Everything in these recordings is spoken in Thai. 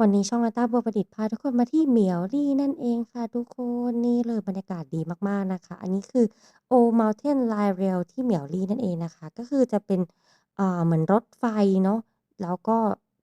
วันนี้ช่องลาต้าบัวประดิษฐ์พาทุกคนมาที่เหมียวรี่นั่นเองค่ะทุกคนนี่เลยบรรยากาศดีมากๆนะคะ อันนี้คือ O Mountain Line Rail ที่เหมียวรี่นั่นเองนะคะ ก็คือจะเป็นเหมือนรถไฟเนาะแล้วก็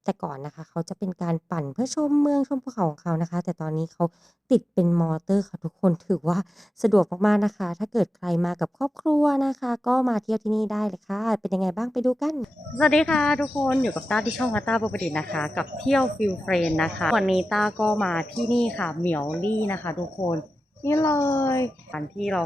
แต่ก่อนนะคะ เขาจะเป็นการปั่นเพื่อชมเมืองชมภูเขาของเขานะคะ แต่ตอนนี้เขาติดเป็นมอเตอร์ค่ะทุกคนถือว่าสะดวกมากๆนะคะ ถ้าเกิดใครมากับครอบครัวนะคะ ก็มาเที่ยวที่นี่ได้เลยค่ะ เป็นยังไงบ้างไปดูกัน สวัสดีค่ะ ทุกคนอยู่กับต้าที่ช่องต้าบุประดินะคะ กับเที่ยวฟิลเฟรนนะคะ วันนี้ต้าก็มาที่นี่ค่ะเหมียวลี่นะคะ ทุกคนนี่เลยการที่เรา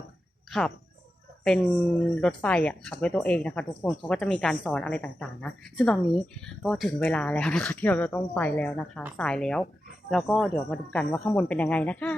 ขับ เป็นรถไฟอะขับด้วยตัวเองนะคะ ทุกคนเขาก็จะมีการสอนอะไรต่างๆนะซึ่งตอนนี้ก็ถึงเวลาแล้วนะคะ ที่เราจะต้องไปแล้วนะคะ สายแล้ว แล้วก็เดี๋ยวมาดูกันว่าข้างบนเป็นยังไงนะคะ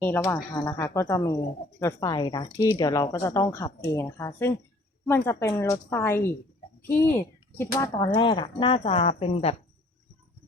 นี่ระหว่างทางนะคะ ก็จะมีรถไฟนะที่เดี๋ยวเราก็จะต้องขับเองนะคะ ซึ่งมันจะเป็นรถไฟที่คิดว่าตอนแรกอะน่าจะเป็นแบบ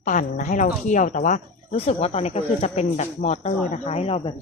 ปั่นนะให้เราเที่ยวแต่ว่า รู้สึกว่าตอนนี้ก็คือจะเป็นแบบมอเตอร์นะคะ ให้เราแบบ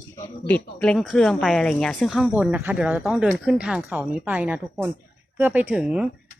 บิดเร่งเครื่องไปอะไรเงี้ยซึ่งข้างบนนะคะ เดี๋ยวเราจะต้องเดินขึ้นทางเขานี้ไปนะทุกคนเพื่อไปถึง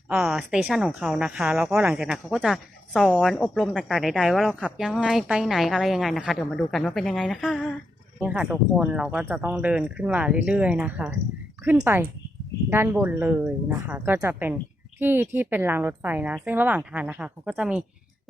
เอ่อสเตชันของเขานะคะแล้วก็หลังจากนั้นเขาก็จะสอนอบรมต่างๆใดๆว่าเราขับยังไงไปไหนอะไรยังไงนะคะ เดี๋ยวมาดูกันว่าเป็นยังไงนะคะนี่ค่ะทุกคนเราก็จะต้องเดินขึ้นมาเรื่อยๆนะคะ ขึ้นไปด้านบนเลยนะคะ ก็จะเป็นที่ที่เป็นรางรถไฟนะ ซึ่งระหว่างทางนะคะเขาก็จะมี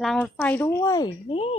รางรถไฟด้วยนี่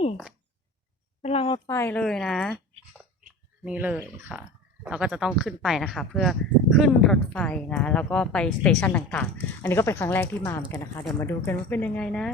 เป็นรางรถไฟเลยนะ นี่เลยค่ะ เราก็จะต้องขึ้นไปนะคะ เพื่อขึ้นรถไฟนะแล้วก็ไปสเตชันต่างๆ อันนี้ก็เป็นครั้งแรกที่มาเหมือนกันนะคะ เดี๋ยวมาดูกันว่าเป็นยังไงนะ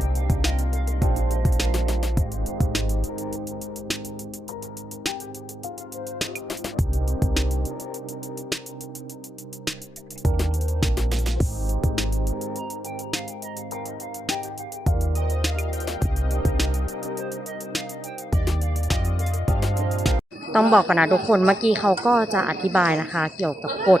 ต้องบอกก่อนนะทุกคนเมื่อกี้เขาก็จะอธิบายนะคะ เกี่ยวกับกฎ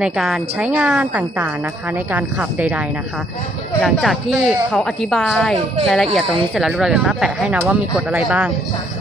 ในการใช้งานต่างๆนะคะ ในการขับใด ๆนะคะ หลังจากที่เขาอธิบายรายละเอียดตรงนี้เสร็จแล้วเราจะต้าแปะให้นะว่ามีกฎอะไรบ้าง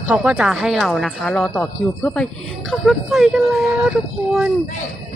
เขาก็จะให้เรานะคะ รอต่อคิวเพื่อไปขับรถไฟกันแล้วทุกคน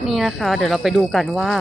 นี่นะคะ เดี๋ยวเราไปดูกันว่า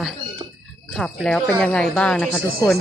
ขับแล้วเป็นยังไงบ้างนะคะ ทุกคน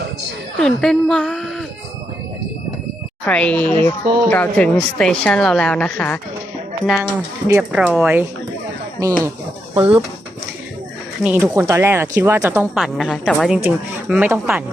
ตื่นเต้นมากใครเราถึงสเตชันเราแล้วนะคะ นั่งเรียบร้อย นี่ปุ๊บนี่ทุกคนตอนแรกอะคิดว่าจะต้องปั่นนะคะ แต่ว่าจริงๆไม่ต้องปั่น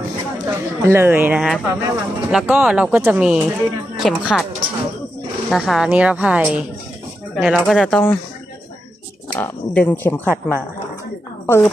เลยนะคะ แล้วก็เราก็จะมีเข็มขัดนะคะ นิรภัย เดี๋ยวเราก็จะต้องอดึงเข็มขัดมาปึ๊บ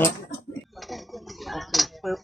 เนี้ยปึ๊บ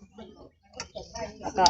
แล้วก็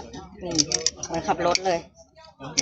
นี่เหมือนขับรถเลย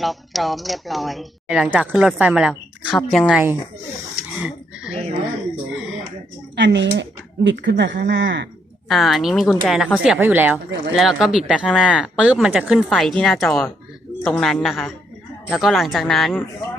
ล็อกพร้อมเรียบร้อย หลังจากขึ้นรถไฟมาแล้ว ขับยังไง อันนี้บิดขึ้นไปข้างหน้า อ่าอันนี้มีกุญแจนะเขาเสียบให้อยู่แล้ว แล้วเราก็บิดไปข้างหน้าปุ๊บมันจะขึ้นไฟที่หน้าจอตรงนั้นนะคะ แล้วก็หลังจากนั้น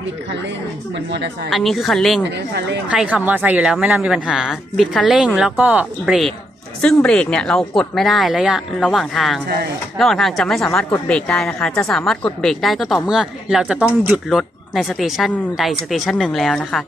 บิดคันเร่งเหมือนมอเตอร์ไซค์อันนี้คือคันเร่งอันนี้คันเร่งใครขับมอเตอร์ไซค์อยู่แล้วไม่น่ามีปัญหา บิดคันเร่งแล้วก็เบรก ซึ่งเบรกเนี่ยเรากดไม่ได้ระยะระหว่างทางใช่ระหว่างทางจะไม่สามารถกดเบรกได้นะคะ จะสามารถกดเบรกได้ก็ต่อเมื่อเราจะต้องหยุดรถ ในสเตชันใดสเตชันหนึ่งแล้วนะคะ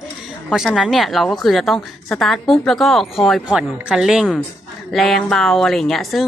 เพราะฉะนั้นเนี่ยเราก็คือจะต้องสตาร์ทปุ๊บแล้วก็คอยผ่อนคันเร่ง แรงเบาอะไรอย่างเงี้ยซึ่ง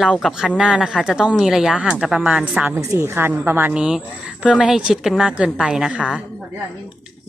เรากับคันหน้านะคะ จะต้องมีระยะห่างกันประมาณ 3-4 คันประมาณนี้ เพื่อไม่ให้ชิดกันมากเกินไปนะคะ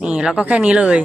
นี่แล้วก็แค่นี้เลย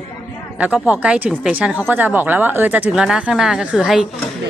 แล้วก็พอใกล้ถึงสเตชันเขาก็จะบอกแล้วว่าเออจะถึงแล้วนะข้างหน้าก็คือให้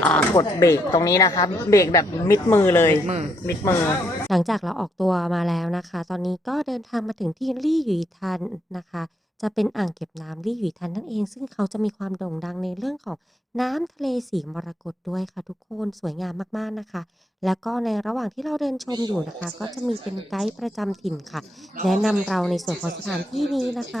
อ่ากดเบรกตรงนี้นะคะเบรกแบบมิดมือเลยมือมิดมือ หลังจากเราออกตัวมาแล้วนะคะ ตอนนี้ก็เดินทางมาถึงที่ลี่หยุยทันนะคะ จะเป็นอ่างเก็บน้ำลี่หยุยทันนั่นเอง ซึ่งเขาจะมีความโด่งดังในเรื่องของน้ำทะเลสีมรกตด้วยค่ะ ทุกคนสวยงามมากๆนะคะ แล้วก็ในระหว่างที่เราเดินชมอยู่นะคะ ก็จะมีเป็นไกด์ประจำถิ่นค่ะ แนะนำเราในส่วนของสถานที่นี้นะคะ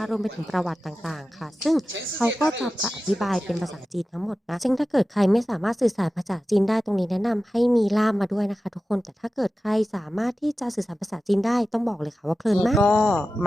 รวมไปถึงประวัติต่างๆ ค่ะ ซึ่งเขาก็จะอธิบายเป็นภาษาจีนทั้งหมดนะ ซึ่งถ้าเกิดใครไม่สามารถสื่อสารภาษาจีนได้ตรงนี้แนะนำให้มีล่ามมาด้วยนะคะ ทุกคนแต่ถ้าเกิดใครสามารถที่จะสื่อสารภาษาจีนได้ต้องบอกเลยค่ะว่าเพลินมากก็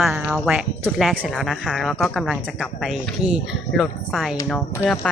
มาแวะจุดแรกเสร็จแล้วนะคะแล้วก็กำลังจะกลับไปที่รถไฟเนาะเพื่อไป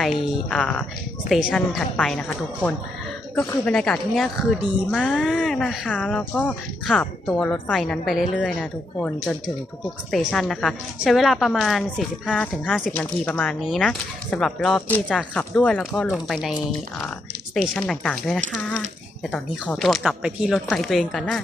อ่าสเตชันถัดไปนะคะทุกคนก็คือบรรยากาศที่นี่คือดีมากนะคะ แล้วก็ขับตัวรถไฟนั้นไปเรื่อยๆนะทุกคนจนถึงทุกๆสเตชันนะคะ ใช้เวลาประมาณ 45-50 นาทีประมาณนี้นะสำหรับรอบที่จะขับด้วยแล้วก็ลงไปในสเตชันต่างๆด้วยนะคะ แต่ตอนนี้ขอตัวกลับไปที่รถไฟตัวเองก่อนนะ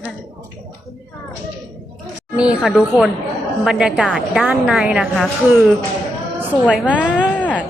นี่ค่ะทุกคน บรรยากาศด้านในนะคะ คือสวยมาก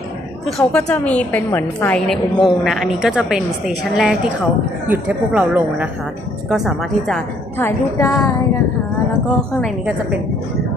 คือเขาก็จะมีเป็นเหมือนไฟในอุโมงค์นะ อันนี้ก็จะเป็นสเตชันแรกที่เขาหยุดให้พวกเราลงนะคะ ก็สามารถที่จะถ่ายรูปได้นะคะ แล้วก็ข้างในนี้ก็จะเป็น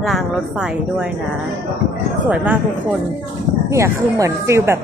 รางรถไฟด้วยนะ สวยมากทุกคน เนี่ยคือเหมือนฟิลแบบ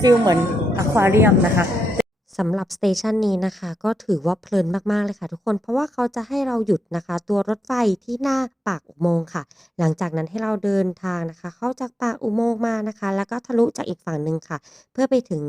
ฟิลเหมือนอควาเรียมนะคะ สำหรับสเตชันนี้นะคะ ก็ถือว่าเพลินมากๆเลยค่ะทุกคน เพราะว่าเขาจะให้เราหยุดนะคะ ตัวรถไฟที่หน้าปากอุโมงค์ค่ะ หลังจากนั้นให้เราเดินทางนะคะ เข้าจากปากอุโมงค์มานะคะ แล้วก็ทะลุจากอีกฝั่งหนึ่งค่ะ เพื่อไปถึง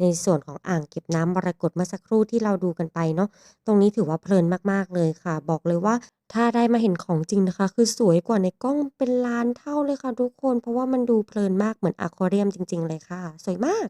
ในส่วนของอ่างเก็บน้ำมรกตเมื่อสักครู่ที่เราดูกันไปเนาะตรงนี้ถือว่าเพลินมากๆเลยค่ะ บอกเลยว่าถ้าได้มาเห็นของจริงนะคะ คือสวยกว่าในกล้องเป็นล้านเท่าเลยค่ะทุกคน เพราะว่ามันดูเพลินมากเหมือนอะควาเรียมจริง ๆ เลยค่ะ สวยมาก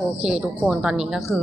โอเคทุกคนตอนนี้ก็คือ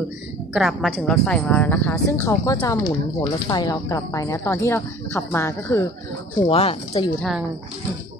กลับมาถึงรถไฟของเราแล้วนะคะ ซึ่งเขาก็จะหมุนหัวรถไฟเรากลับไปนะ ตอนที่เราขับมาก็คือ หัวจะอยู่ทาง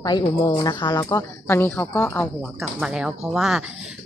ไปอุโมงค์นะคะ แล้วก็ตอนนี้เขาก็เอาหัวกลับมาแล้ว เพราะว่า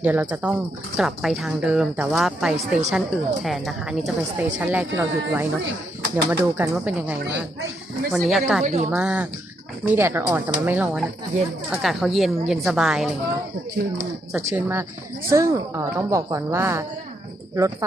เดี๋ยวเราจะต้องกลับไปทางเดิม แต่ว่าไปสเตชันอื่นแทนนะคะ อันนี้จะเป็นสเตชันแรกที่เราหยุดไว้เนาะเดี๋ยวมาดูกันว่าเป็นยังไงบ้างวันนี้อากาศดีมาก มีแดดอ่อนๆแต่มันไม่ร้อนเย็นอากาศเขาเย็นเย็นสบายอะไรอย่างเงี้ยสดชื่นสดชื่นมาก ซึ่งเอ่อต้องบอกก่อนว่ารถไฟ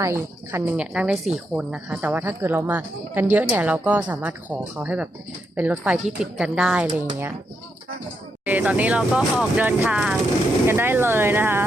คันหนึ่งเนี่ยนั่งได้สี่คนนะคะ แต่ว่าถ้าเกิดเรามากันเยอะเนี่ยเราก็สามารถขอเขาให้แบบเป็นรถไฟที่ติดกันได้อะไรอย่างเงี้ย โอเคตอนนี้เราก็ออกเดินทางกันได้เลยนะคะ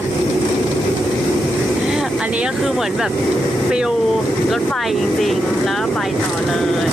อันนี้ก็คือเหมือนแบบฟิลรถไฟจริงๆ แล้วไปต่อเลย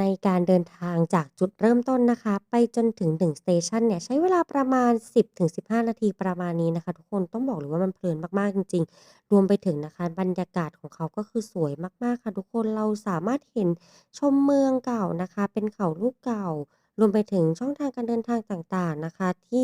ในการเดินทางจากจุดเริ่มต้นนะคะ ไปจนถึง1สเตชันเนี่ย ใช้เวลาประมาณ 10-15 นาทีประมาณนี้นะคะ ทุกคนต้องบอกเลยว่ามันเพลินมากๆจริง ๆ รวมไปถึงนะคะ บรรยากาศของเขาก็คือสวยมากๆค่ะ ทุกคนเราสามารถเห็นชมเมืองเก่านะคะ เป็นเขาลูกเก่า รวมไปถึงช่องทางการเดินทางต่างๆนะคะ ที่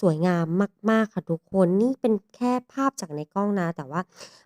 สวยงามมากๆค่ะทุกคนนี่เป็นแค่ภาพจากในกล้องนะ แต่ว่า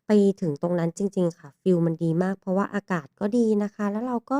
ไปถึงตรงนั้นจริง ๆ ค่ะฟิลมันดีมาก เพราะว่าอากาศก็ดีนะคะ แล้วเราก็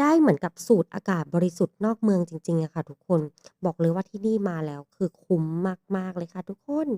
ได้เหมือนกับสูดอากาศบริสุทธิ์นอกเมืองจริงๆอะค่ะ ทุกคนบอกเลยว่าที่นี่มาแล้วคือคุ้มมากๆเลยค่ะ ทุกคน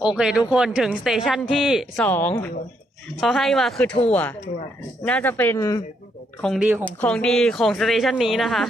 โอเค ทุกคนถึงสเตชันที่สองเขาให้มาคือถั่ว น่าจะเป็นของดีของของดีของสเตชันนี้นะคะ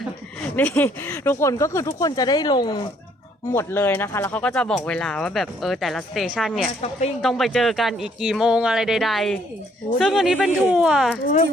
นี่ทุกคนก็คือทุกคนจะได้ลง หมดเลยนะคะ แล้วเขาก็จะบอกเวลาว่าแบบเออแต่ละสเตชันเนี่ย ช้อปปิ้งต้องไปเจอกันอีกกี่โมงอะไรใด ๆ ซึ่งอันนี้เป็นถั่ว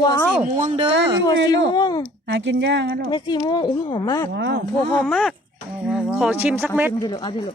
ว้าวสีม่วงเด้อถั่วสีม่วงหากินยากนะลูก เม็ดสีม่วงอุ้ยหอมมากว้าวถั่วหอมมาก ขอชิมสักเม็ด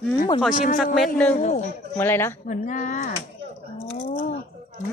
อืมเหมือนขอชิมสักเม็ดหนึงเหมือนอะไรนะเหมือนงา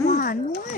หวานด้วย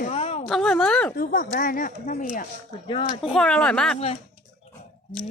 อร่อยมาก ซื้อฝักได้เนี่ยถ้ามีอะสุดยอดทุกคนอร่อยมากเลย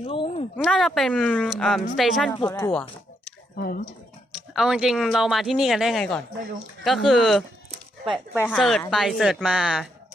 ลุง น่าจะเป็นสเตชันปลูกถั่วผม เอาจริงๆเรามาที่นี่กันได้ไงก่อน ไม่รู้ก็คือไปไปหาเสิร์ชไปที่เสิร์ชมา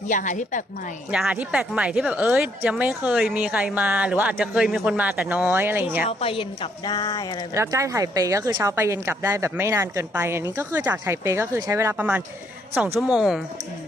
อย่าหาที่แปลกใหม่ อยากหาที่แปลกใหม่ที่แบบเอ้ยยังไม่เคยมีใครมาหรือว่าอาจจะเคยมีคนมาแต่น้อยอะไรอย่างเงี้ยเช้าไปเย็นกลับได้อะไรบบนี้แล้วใกล้ไถเปก็คือเช้าไปเย็นกลับได้แบบไม่นานเกินไป อันนี้ก็คือจากไถเปก็คือใช้เวลาประมาณ 2 ชั่วโมง อืม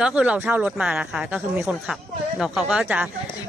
ก็คือเราเช่ารถมานะคะ ก็คือมีคนขับเนาะเขาก็จะ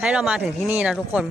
ให้เรามาถึงที่นี่นะทุกคน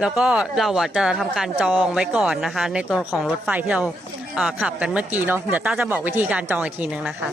แล้วก็เราอะจะทำการจองไว้ก่อนนะคะ ในตัวของรถไฟที่เราเอ่อขับกันเมื่อกี้เนาะเดี๋ยวต้าจะบอกวิธีการจองอีกทีหนึ่งนะคะ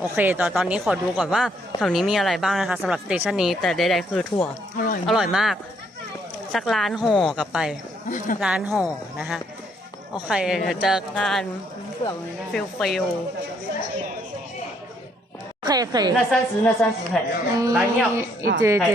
โอเคตอนตอนนี้ขอดูก่อนว่าแถวนี้มีอะไรบ้างนะคะสำหรับสเตชันนี้แต่ใดๆคือถั่วอร่อยอร่อยมาก สักร้านห่อกลับไป ร้านห่อนะคะ โอเคเดี๋ยวเจอกันเปลือกเลยนะฟิลฟิล โอเคโอเค 那三十，那三十，嘿，来尿， อีเจเจ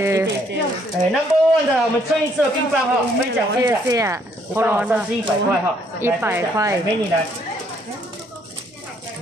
哎，Number one 的，我们春一次的冰棒哈，分享 เสีย 分享， เสียโค 我 ร้อ 刚 น 好 อะ 三十一百块哈，一百块美女来，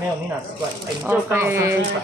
没有，你哪十块？哎，你就刚好三十一百，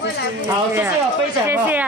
好，谢谢我分享 เสีย 哈 เสี。ย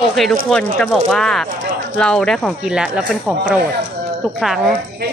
โอเคทุกคนจะบอกว่าเราได้ของกินแล้วแล้วเป็นของโปรดทุกครั้ง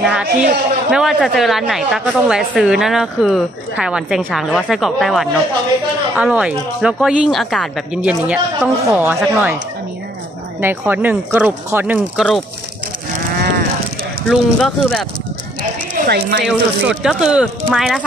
นะคะที่ ไม่ว่าจะเจอร้านไหนตั๊กก็ต้องแวะซื้อนั่นก็คือไต้หวันเจงชางหรือว่าไส้กรอกไต้หวันเนาะอร่อย แล้วก็ยิ่งอากาศแบบเย็นๆอย่างเงี้ยต้องขอสักหน่อยอันนี้น่ารักมากในคอหนึ่งกรุบคอหนึ่งกรุบอ่าลุงก็คือแบบใส่ไม้เซลล์สุดๆก็คือไม้ละ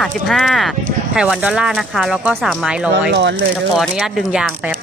35ไต้หวันดอลลาร์นะคะ แล้วก็3ไม้ร้อยร้อนๆเลยจะขออนุญาตดึงยางแป๊บ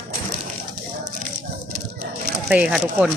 โอเคค่ะทุกคน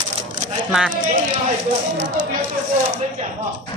มา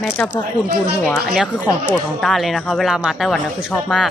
แม่เจ้าพ่อคุณทูนหัว อันนี้คือของโปรดของต้าเลยนะคะ เวลามาไต้หวันก็คือชอบมาก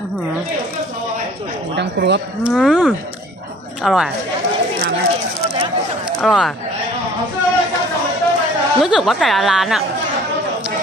อือหือดังกรวบอืมอร่อยอร่อย รู้สึกว่าแต่ละร้านอะ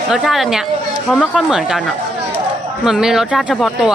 รสชาติอันเนี้ยเขาไม่ค่อยเหมือนกันอะเหมือนมีรสชาติเฉพาะตัว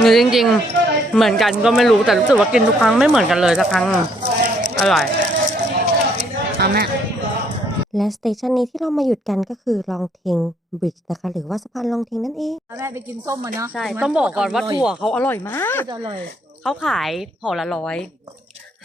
หรือจริง ๆ เหมือนกันก็ไม่รู้แต่รู้สึกว่ากินทุกครั้งไม่เหมือนกันเลยสักครั้งอร่อย เอาแม่และสเตชันนี้ที่เรามาหยุดกันก็คือลองเทงบริดจ์นะคะ หรือว่าสะพานลองเทงนั่นเองเอาแม่ไปกินส้มมาเนาะใช่ต้องบอกก่อนว่าถั่วเขาอร่อยมากอร่อยเขาขายห่อละร้อย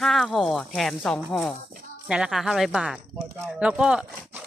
ห้าห่อแถมสองห่อในราคาห้าร้อยบาท แล้วก็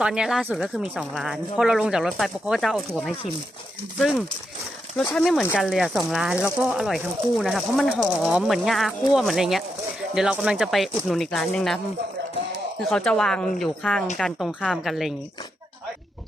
ตอนเนี้ยล่าสุดก็คือมีสองร้านพอเราลงจากรถไฟปุ๊บเขาก็จะเอาถั่วมาให้ชิม ซึ่งรสชาติไม่เหมือนกันเลยอะสองร้านแล้วก็อร่อยทั้งคู่นะคะเพราะมันหอมเหมือนงาคั่วเหมือนอะไรเงี้ยเดี๋ยวเรากำลังจะไปอุดหนุนอีกร้านหนึ่งนะ คือเขาจะวางอยู่ข้างกันตรงข้ามกันอะไรอย่างงี้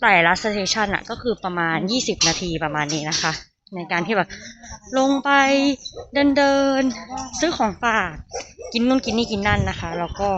แต่ละสเตชันอะก็คือประมาณ20นาทีประมาณนี้นะคะ ในการที่แบบลงไปเดินเดินซื้อของฝากกินนู่นกินนี่กินนั่นนะคะ แล้วก็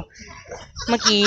เมื่อกี้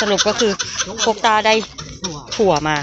สรุปก็คือพวกตาได้ถั่วมา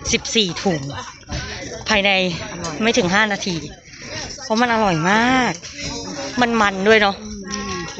14ถุงภายในไม่ถึง5นาที เพราะมันอร่อยมาก มันมันด้วยเนาะ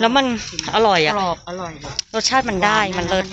แล้วมันอร่อยอะกรอบอร่อยรสชาติมันได้มันเลิศ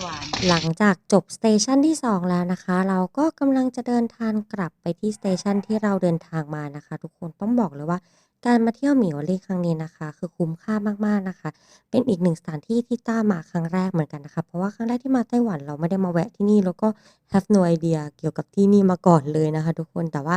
หลังจากจบสเตชันที่ 2 แล้วนะคะ เราก็กำลังจะเดินทางกลับไปที่สเตชันที่เราเดินทางมานะคะ ทุกคนต้องบอกเลยว่า การมาเที่ยวหมิวลี่ครั้งนี้นะคะ คือคุ้มค่ามากๆนะคะ เป็นอีกหนึ่งสถานที่ที่ต้ามาครั้งแรกเหมือนกันนะคะ เพราะว่าครั้งแรกที่มาไต้หวันเราไม่ได้มาแวะที่นี่แล้วก็ have no idea เกี่ยวกับที่นี่มาก่อนเลยนะคะ ทุกคนแต่ว่า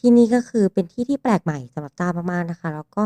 ที่นี่ก็คือเป็นที่ที่แปลกใหม่สำหรับต้ามากๆนะคะ แล้วก็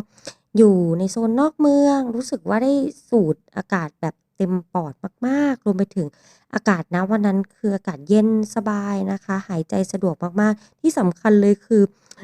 อยู่ในโซนนอกเมือง รู้สึกว่าได้สูดอากาศแบบเต็มปอดมากๆ รวมไปถึงอากาศนะวันนั้นคืออากาศเย็นสบายนะคะ หายใจสะดวกมากๆ ที่สำคัญเลยคือ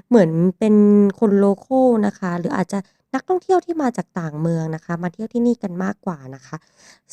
เหมือนเป็นคนโลโก้นะคะ หรืออาจจะ นักท่องเที่ยวที่มาจากต่างเมืองนะคะ มาเที่ยวที่นี่กันมากกว่านะคะ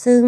ซึ่ง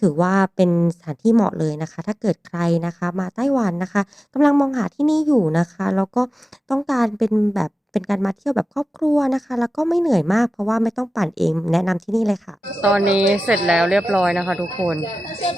ถือว่าเป็นสถานที่เหมาะเลยนะคะ ถ้าเกิดใครนะคะมาไต้หวันนะคะกำลังมองหาที่นี่อยู่นะคะ แล้วก็ต้องการเป็นแบบเป็นการมาเที่ยวแบบครอบครัวนะคะ แล้วก็ไม่เหนื่อยมากเพราะว่าไม่ต้องปั่นเองแนะนำที่นี่เลยค่ะ ตอนนี้เสร็จแล้วเรียบร้อยนะคะ ทุกคน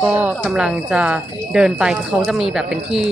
ก็กำลังจะเดินไปเขาจะมีแบบเป็นที่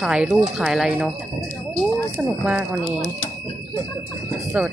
ขายรูปขายอะไรเนาะอู้สนุกมากวันนี้สด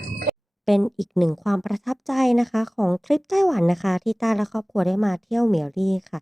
เป็นอีกหนึ่งความประทับใจนะคะ ของทริปไต้หวันนะคะ ที่ต้าและครอบครัวได้มาเที่ยวเหมียวลี่ค่ะ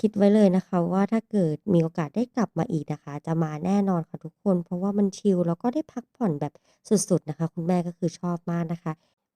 คิดไว้เลยนะคะว่าถ้าเกิดมีโอกาสได้กลับมาอีกนะคะ จะมาแน่นอนค่ะทุกคน เพราะว่ามันชิลแล้วก็ได้พักผ่อนแบบสุดๆนะคะ คุณแม่ก็คือชอบมากนะคะ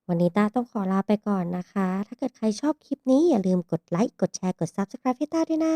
วันนี้ต้าต้องขอลาไปก่อนนะคะ ถ้าเกิดใครชอบคลิปนี้อย่าลืมกดไลค์กดแชร์กด Subscribe ให้ต้าด้วยนะ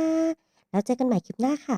แล้วเจอกันใหม่คลิปหน้าค่ะ